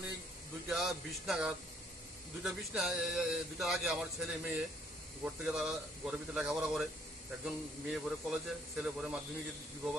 আনুমানিক দুইটা বিশ নাগাদ দুইটা বিশ না এ, এ, দুইটা আগে আমার ছেলে মেয়ে ঘর থেকে তারা ঘরের ভিতরে লেখাপড়া করে। একজন মেয়ে পরে কলেজে ছেলে পরে মাধ্যমিকে বিবাহ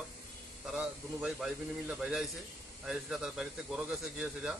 তারা দুনু ভাই ভাই বোন মিলে বাইরে আইছে। আর সেটা তার বাড়িতে গড় গেছে গিয়ে সেটা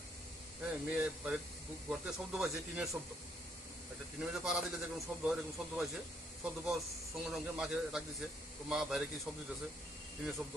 হ্যাঁ মেয়ে বাড়ির থেকে শব্দ পাইছে টিনের শব্দ। একটা টিনের মধ্যে পাড়া দিলে যেরকম শব্দ হয় এরকম শব্দ পাইছে। শব্দ পাওয়ার সঙ্গে সঙ্গে মাকে ডাক দিছে তো মা বাইরে কি শব্দ দিতেছে? টিনের শব্দ।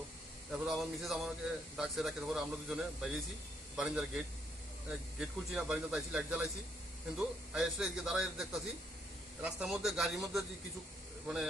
তারপরে আমার মিসেস আমাকে ডাকছে ডাকে তারপরে আমরা দুজনে বাইরেছি বারিন্দার গেট গেট খুলছি না বারিন্দা পাইছি লাইট জ্বালাইছি। কিন্তু এসে এদিকে দাঁড়াই দেখতেছি রাস্তার মধ্যে গাড়ির মধ্যে যে কিছু মানে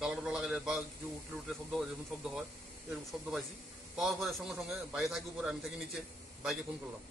ডালা ডালা লাগালে বা কিছু উঠলে উঠলে শব্দ যেরকম শব্দ হয় এরকম শব্দ পাইছি। পাওয়ার পরে সঙ্গে সঙ্গে বাইরে থাকি উপরে আমি থাকি নিচে বাইকে ফোন করলাম।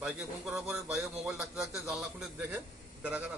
বাইকে ফোন করার পরে বাইরে মোবাইল রাখতে রাখতে জানলা খুলে দেখে বেড়াকাটা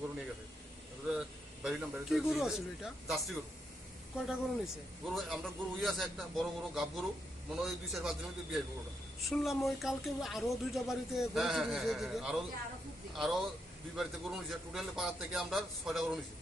গরু নিয়ে গেছে। বেরিলাম কি গরু বেরিয়ে এটা? জার্সি গরু। কয়টা গরু নিছে? গরু আমরা গরু ইয়ে আছে একটা বড় বড় গাব গরু। মনে হয় দুই চার পাঁচ দিনের মধ্যে বিয়ে গরুটা শুনলাম ওই কালকে আরও দুইটা বাড়িতে হ্যাঁ হ্যাঁ হ্যাঁ। আরও আরও দুই বাড়িতে গরু নিছে টোটাল পাড়ার থেকে আমরা ছয়টা গরু নিছি।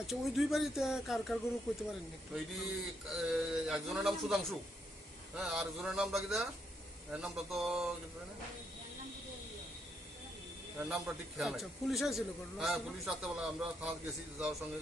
আচ্ছা ওই দুই বাড়িতে কার কার গরু কইতে পারেননি? এইটি আহ, একজনের নাম সুধাংশু। হ্যাঁ আর একজনের নামটা কি নামটা তো নামটা ঠিক খেয়াল আচ্ছা পুলিশ আইছিল হ্যাঁ পুলিশ রাত্রেবেলা আমরা থানা গেছি যাওয়ার সঙ্গে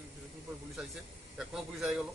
পুলিশ আইছে। এখনও পুলিশ আই গেল।